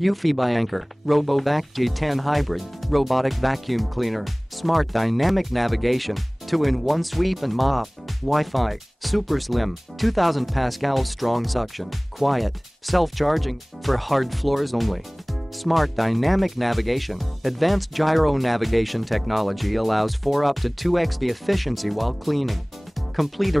Eufy by Anker, RoboVac G10 Hybrid, Robotic Vacuum Cleaner, Smart Dynamic Navigation, 2-in-1 Sweep and Mop, Wi-Fi, Super Slim, 2000 Pascal Strong Suction, Quiet, Self-charging, for hard floors only. Smart Dynamic Navigation, advanced gyro navigation technology allows for up to 2x the efficiency while cleaning. Complete a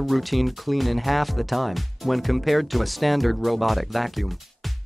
routine clean in half the time when compared to a standard robotic vacuum.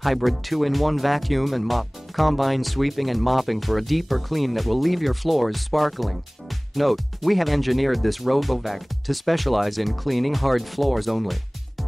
Hybrid 2-in-1 vacuum and mop, combine sweeping and mopping for a deeper clean that will leave your floors sparkling. Note, we have engineered this RoboVac to specialize in cleaning hard floors only.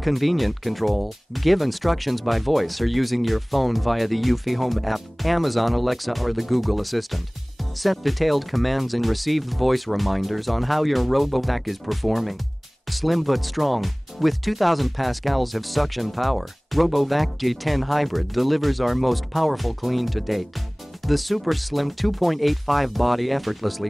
Convenient control, give instructions by voice or using your phone via the Eufy Home app, Amazon Alexa or the Google Assistant. Set detailed commands and receive voice reminders on how your RoboVac is performing. Slim but strong, with 2000 pascals of suction power, RoboVac G10 Hybrid delivers our most powerful clean to date. The super slim 2.85 body effortlessly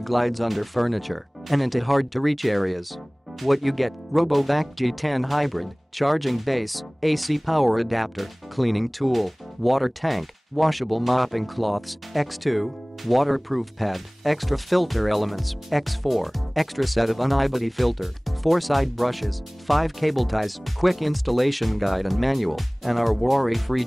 glides under furniture and into hard-to-reach areas. What you get, RoboVac G10 Hybrid, charging base, AC power adapter, cleaning tool, water tank, washable mopping cloths, X2, waterproof pad, extra filter elements, X4, extra set of unibody filter, 4 side brushes, 5 cable ties, quick installation guide and manual, and our worry-free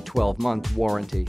12-month warranty.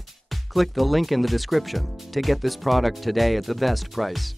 Click the link in the description to get this product today at the best price.